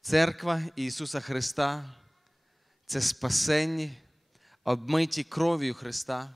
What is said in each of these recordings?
Церква Ісуса Христа це спасенні, обмиті кров'ю Христа.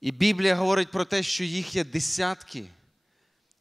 І Біблія говорить про те, що їх є десятки,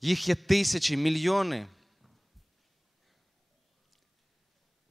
їх є тисячі, мільйони.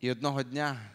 І одного дня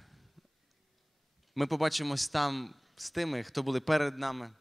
ми побачимось там з тими, хто були перед нами,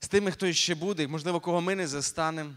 з тими, хто ще буде, можливо, кого ми не застанемо.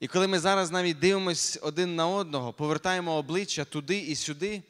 І коли ми зараз навіть дивимось один на одного, повертаємо обличчя туди і сюди,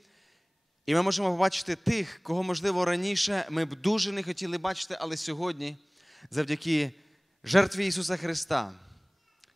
і ми можемо побачити тих, кого, можливо, раніше ми б дуже не хотіли бачити, але сьогодні, завдяки жертві Ісуса Христа,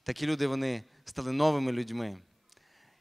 такі люди вони стали новими людьми.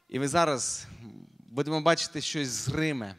І ми зараз будемо бачити щось зриме,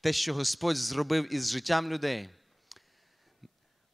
те, що Господь зробив із життям людей.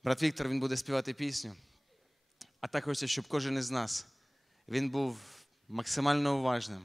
Брат Віктор він буде співати пісню. А так хочеться, щоб кожен із нас він був максимально уважним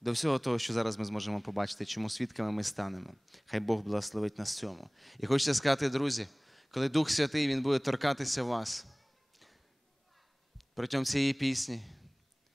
до всього того, що зараз ми зможемо побачити, чому свідками ми станемо. Хай Бог благословить нас цьому. І хочеться сказати, друзі, коли Дух Святий Він буде торкатися вас протягом цієї пісні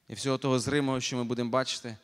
і всього того зримого, що ми будемо бачити,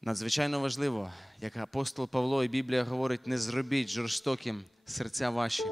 надзвичайно важливо, як апостол Павло і Біблія говорить, не зробіть жорстоким серця ваші,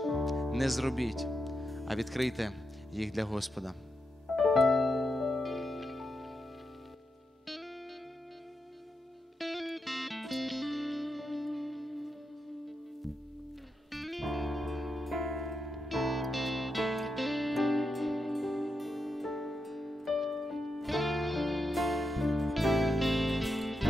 не зробіть, а відкрийте їх для Господа.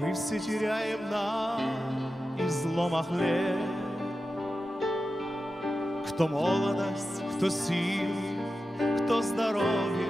Мы все теряем на изломах лет. Кто молодость, кто силы, кто здоровье,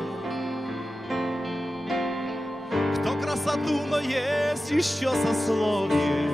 кто красоту, но есть еще сословие,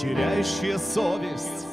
теряющие совесть,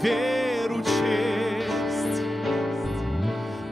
веру, честь.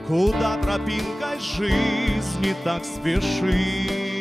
Куда тропинкой жизни так спешим?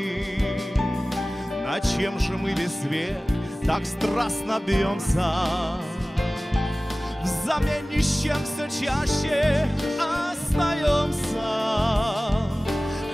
На чем же мы весь век так страстно бьемся? Взамен ни с чем все чаще остаемся.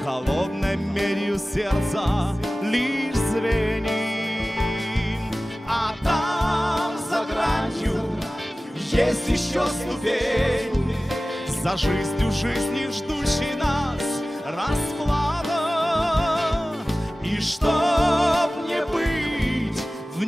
Холодной мерью сердца лишь звеним, А там за гранью есть еще ступень За жизнью жизни ждущей нас расплата И в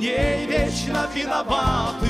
ней вечно виноватым.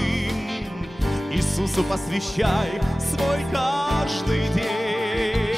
Иисусу посвящай свой каждый день.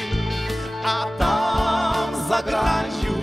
А там за гранью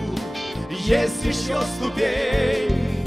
есть еще ступень.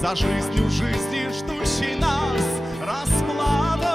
За жизнью жизни ждущей нас расплата.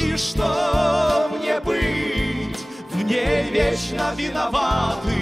И чтоб не быть в ней вечно виноватым?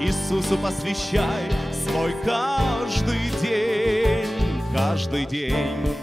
Иисусу посвящай свой каждый день, каждый день.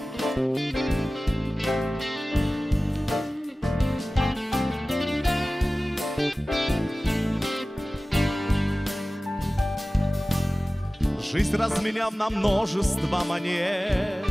Жизнь разменяв на множество монет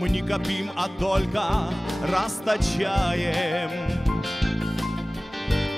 Мы не копим, а только расточаем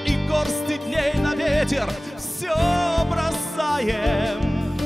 И горсти дней на ветер все бросаем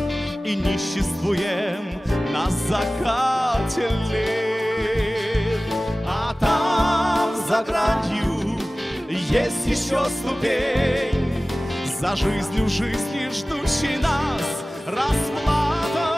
И ниществуем на закате лет. А там за гранью есть еще ступень. За жизнью жизни ждущей нас расплата.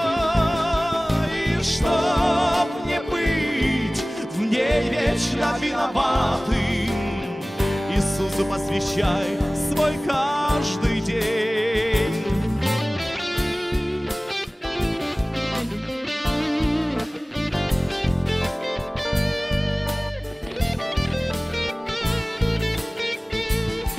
И чтоб не быть в ней вечно виноватым Иисусу посвящай свой каждый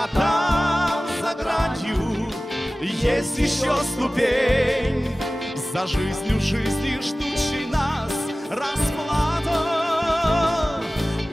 А там за гранью есть еще ступень. За жизнью жизни ждущей нас расплата.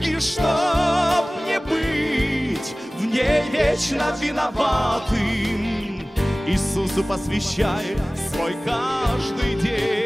И чтоб не быть в ней вечно виноватым, Иисусу посвящай свой каждый день.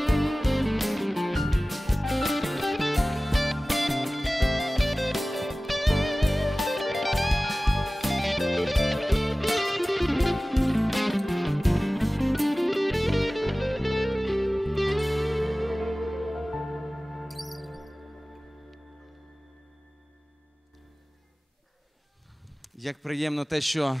Як приємно те, що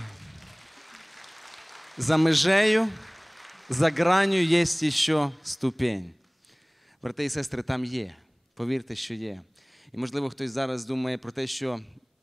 за межею, за гранню є ще ступень. Брати і сестри, там є. Повірте, що є. І можливо, хтось зараз думає про те, що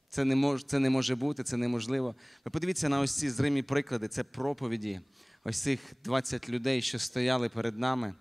це не мож, це не може бути, це неможливо. Ви подивіться на ось ці зримі приклади, це проповіді, ось цих 20 людей, що стояли перед нами.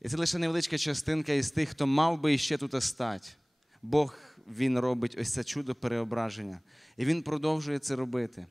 І це лише невеличка частинка із тих, хто мав би іще тут стати. Бог Він робить ось це чудо переображення. І Він продовжує це робити.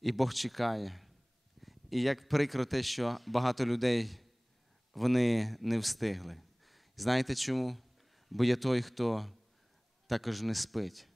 І Бог чекає. І як прикро те, що багато людей вони не встигли. Знаєте чому? Бо є той, хто також не спить.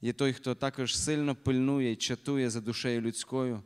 Є той, хто також сильно пильнує і чатує за душею людською.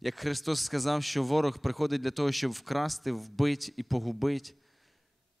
Як Христос сказав, що ворог приходить для того, щоб вкрасти, вбити і погубити.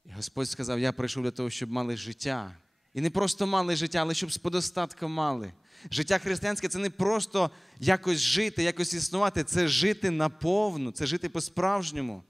І Господь сказав: Я прийшов для того, щоб мали життя. І не просто мали життя, але щоб з подостатком мали. Життя християнське це не просто якось жити, якось існувати, це жити наповну, це жити по-справжньому.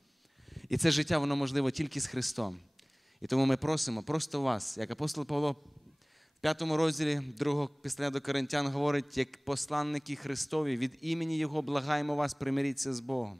І це життя, воно можливо тільки з Христом. І тому ми просимо просто вас, як апостол Павло в п'ятому розділі другого після до Коринтян говорить, як посланники Христові, від імені Його благаємо вас, примиріться з Богом.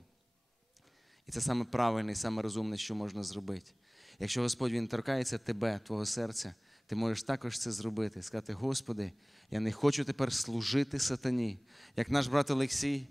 І це саме правильне і саме розумне, що можна зробити. Якщо Господь Він торкається тебе, твого серця, ти можеш також це зробити. Сказати, Господи, я не хочу тепер служити сатані. Як наш брат Олексій,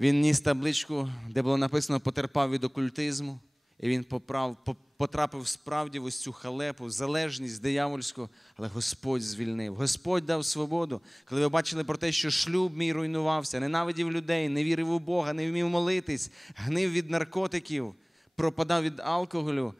він ніс табличку, де було написано потерпав від окультизму, і він поправ, потрапив справді в ось цю халепу, залежність диявольську, але Господь звільнив. Господь дав свободу. Коли ви бачили про те, що шлюб мій руйнувався, ненавидів людей, не вірив у Бога, не вмів молитись, гнив від наркотиків, пропадав від алкоголю,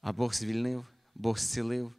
а Бог звільнив, Бог зцілив,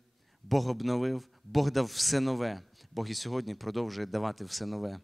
Бог обновив, Бог дав все нове. Бог і сьогодні продовжує давати все нове.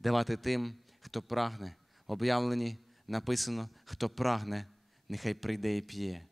Давати тим, хто прагне. В об'явленні написано, хто прагне, нехай прийде і п'є.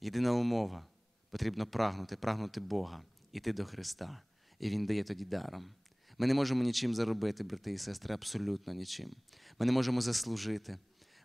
Єдина умова потрібно прагнути, прагнути Бога, іти до Христа. І Він дає тоді даром. Ми не можемо нічим заробити, брати і сестри, абсолютно нічим. Ми не можемо заслужити.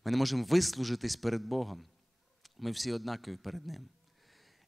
Ми не можемо вислужитись перед Богом. Ми всі однакові перед Ним.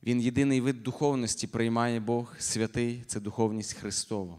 Він єдиний вид духовності приймає Бог святий це духовність Христову.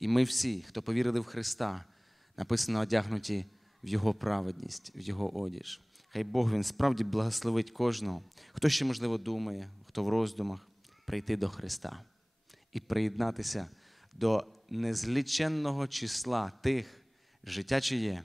І ми всі, хто повірили в Христа, написано одягнуті в Його праведність, в Його одіж. Хай Бог Він справді благословить кожного, хто ще, можливо, думає, хто в роздумах, прийти до Христа і приєднатися до незліченного числа тих, життя чиє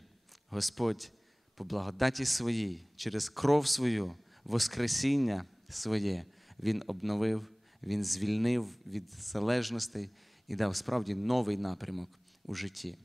Господь по благодаті своїй, через кров свою, Воскресіння своє, Він обновив, Він звільнив від залежностей і дав справді новий напрямок у житті.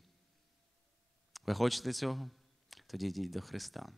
Ви хочете цього? Тоді йдіть до Христа.